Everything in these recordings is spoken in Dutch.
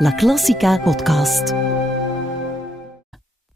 La Classica podcast.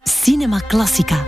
Cinema Classica.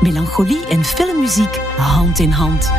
Melancholie en filmmuziek hand in hand.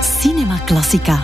Cinema Classica.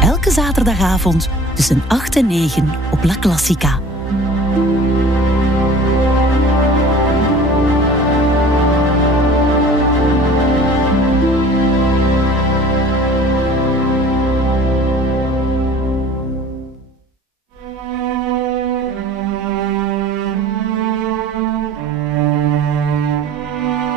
Elke zaterdagavond tussen 8 en 9 op La Classica.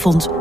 Zaterdagavond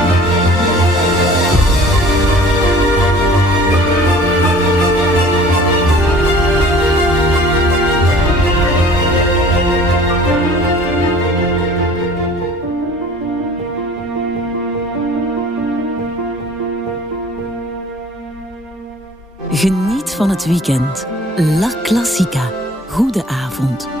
weekend. La Classica. Goede avond.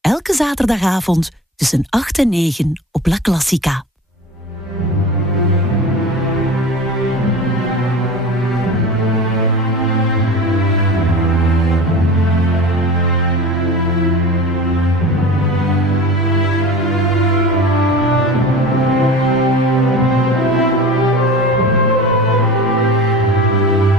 Elke zaterdagavond tussen 8 en 9 op La Classica.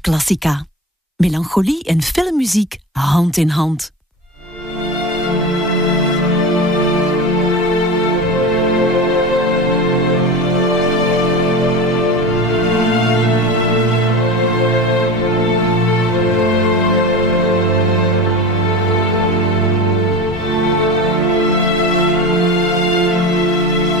Classica. Melancholie en filmmuziek hand in hand.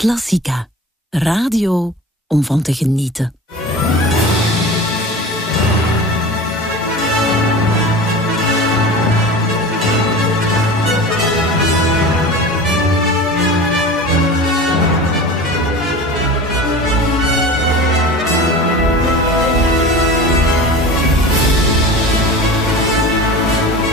La Classica. Radio om van te genieten.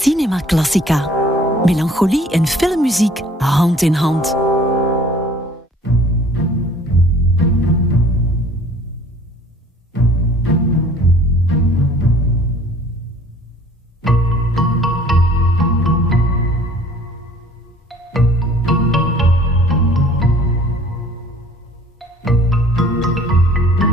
Cinema Classica. Melancholie en filmmuziek hand in hand.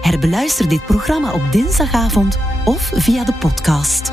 Herbeluister dit programma op dinsdagavond of via de podcast.